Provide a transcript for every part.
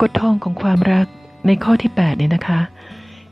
กฎทองของความรักในข้อที่ 8 เนี่ยนะคะ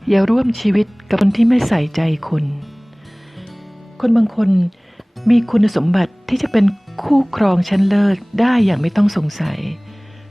อย่าร่วมชีวิตกับคนที่ไม่ใส่ใจคุณ คนบางคนมีคุณสมบัติที่จะเป็นคู่ครองชั้นเลิศได้อย่างไม่ต้องสงสัย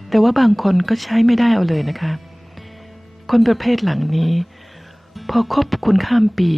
แต่ว่าบางคนก็ใช้ไม่ได้เอาเลยนะคะ คนประเภทหลังนี้ พอคบคุณข้ามปี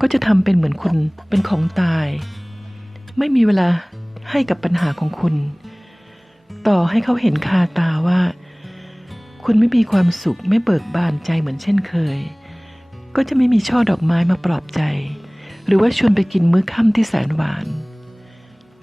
ก็จะทำเป็นเหมือนคุณเป็นของตาย ไม่มีเวลาให้กับปัญหาของคุณ ต่อให้เขาเห็นคาตาว่า คุณไม่มีความสุขไม่เบิกบานใจเหมือนเช่นเคย ก็จะไม่มีช่อดอกไม้มาปลอบใจ หรือว่าชวนไปกินมื้อค่ำที่แสนหวาน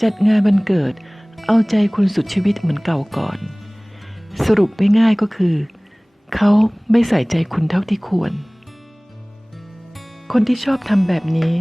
จัดงานวันเกิดเอาใจคุณสุดชีวิตเหมือนเก่าก่อน สรุปไม่ง่ายก็คือ เขาไม่ใส่ใจคุณเท่าที่ควร คนที่ชอบทำแบบนี้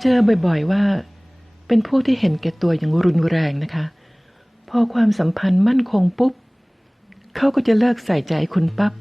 เจอบ่อยๆว่า เป็นพวกที่เห็นแก่ตัวอย่างรุนแรงนะคะ พอความสัมพันธ์มั่นคงปุ๊บ เขาก็จะเลิกใส่ใจคุณปั๊บ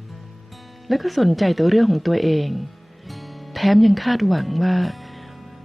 แล้วก็สนใจแต่เรื่องของตัวเอง แถมยังคาดหวังว่า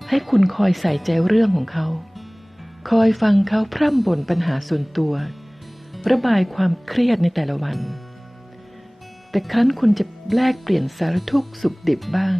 ให้คุณคอยใส่ใจเรื่องของเขา คอยฟังเขาพร่ำบ่นปัญหาส่วนตัว ระบายความเครียดในแต่ละวัน แต่ครั้นคุณจะแลกเปลี่ยนสารทุกข์สุขดิบบ้าง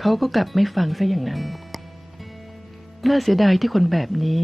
เขาก็กลับไม่ฟังซะอย่างนั้น น่าเสียดายที่คนแบบนี้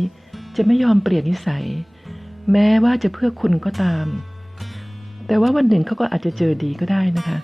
จะไม่ยอมเปลี่ยนนิสัย แม้ว่าจะเพื่อคุณก็ตาม แต่ว่าวันหนึ่งเขาก็อาจจะเจอดีก็ได้นะคะ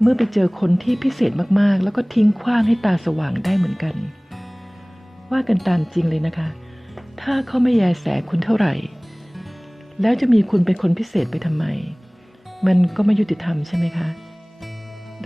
เมื่อไปเจอคนที่พิเศษมากๆ แล้วก็ทิ้งขว้างให้ตาสว่างได้เหมือนกัน ว่ากันตามจริงเลยนะคะ ถ้าเขาไม่แยแสคุณเท่าไหร่ แล้วจะมีคุณเป็นคนพิเศษไปทำไม มันก็ไม่ยุติธรรมใช่ไหมคะ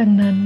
ดังนั้น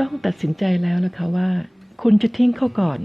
ต้องตัดสินใจแล้วละคะว่า คุณจะทิ้งเขาก่อน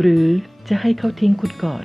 หรือจะให้เขาทิ้งคุณก่อน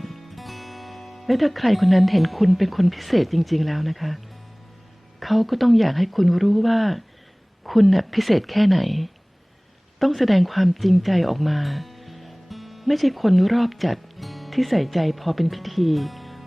และถ้าใครคนนั้นเห็นคุณเป็นคนพิเศษจริง ๆ แล้วนะคะ เขาก็ต้องอยากให้คุณรู้ว่า คุณน่ะพิเศษแค่ไหน ต้องแสดงความจริงใจออกมา ไม่ใช่คนรอบจัดที่ใส่ใจพอเป็นพิธี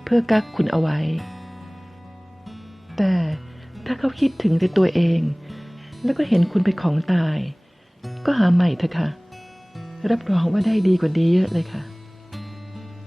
เพื่อกักคุณเอาไว้ แต่ถ้าเขาคิดถึงแต่ตัวเอง แล้วก็เห็นคุณเป็นของตาย ก็หาใหม่เถอะค่ะ รับรองว่าได้ดีกว่าดีเยอะเลยค่ะ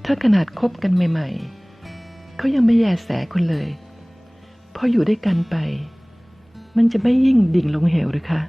ถ้าขนาดคบกันใหม่ ๆ เขายังไม่แยแสคุณเลย พออยู่ด้วยกันไป มันจะไม่ยิ่งดิ่งลงเหวหรือคะ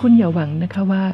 คุณอย่าหวังนะคะว่า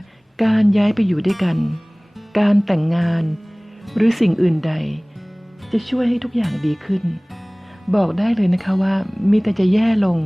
การย้ายไปอยู่ด้วยกัน การแต่งงาน หรือสิ่งอื่นใด จะช่วยให้ทุกอย่างดีขึ้น บอกได้เลยนะคะว่ามีแต่จะแย่ลง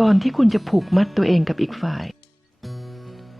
ก่อนที่คุณจะผูกมัดตัวเองกับอีกฝ่าย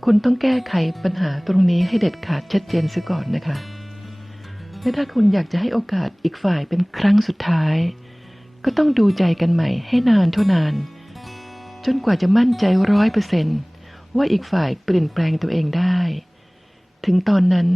คุณต้องแก้ไขปัญหาตรงนี้ให้เด็ดขาดชัดเจนซะก่อนนะคะ และถ้าคุณอยากจะให้โอกาสอีกฝ่ายเป็นครั้งสุดท้าย ก็ต้องดูใจกันใหม่ให้นานเท่านาน จนกว่าจะมั่นใจร้อยเปอร์เซนว่าอีกฝ่ายเปลี่ยนแปลงตัวเองได้ ถึงตอนนั้น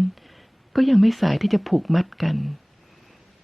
ก็ยังไม่สายที่จะผูกมัดกัน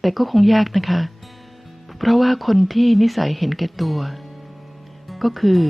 แต่ก็คงยากนะคะ เพราะว่าคนที่นิสัยเห็นแก่ตัว ก็คือ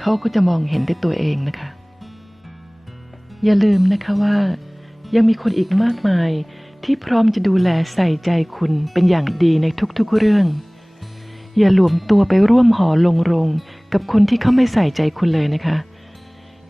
เขาก็จะมองเห็นแต่ตัวเองนะคะ อย่าลืมนะคะว่า ยังมีคนอีกมากมาย ที่พร้อมจะดูแลใส่ใจคุณเป็นอย่างดีในทุกๆเรื่อง อย่าหลวมตัวไปร่วมหอลงรงกับคนที่เขาไม่ใส่ใจคุณเลยนะคะ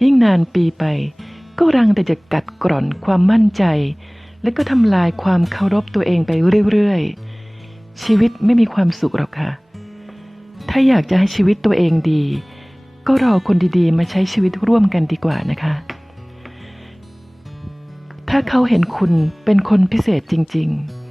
ยิ่งนานปีไป ก็รังแต่จะกัดกร่อนความมั่นใจ และก็ทำลายความเคารพตัวเองไปเรื่อยๆ ชีวิตไม่มีความสุขหรอกค่ะ ถ้าอยากจะให้ชีวิตตัวเองดี ก็รอคนดีๆ มาใช้ชีวิตร่วมกันดีกว่านะคะ เขาเห็นคุณเป็นคนพิเศษจริง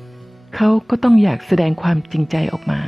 ๆ เขาก็ต้องอยากแสดงความจริงใจออกมา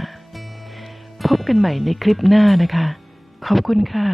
พบกันใหม่ในคลิปหน้านะคะ ขอบคุณค่ะ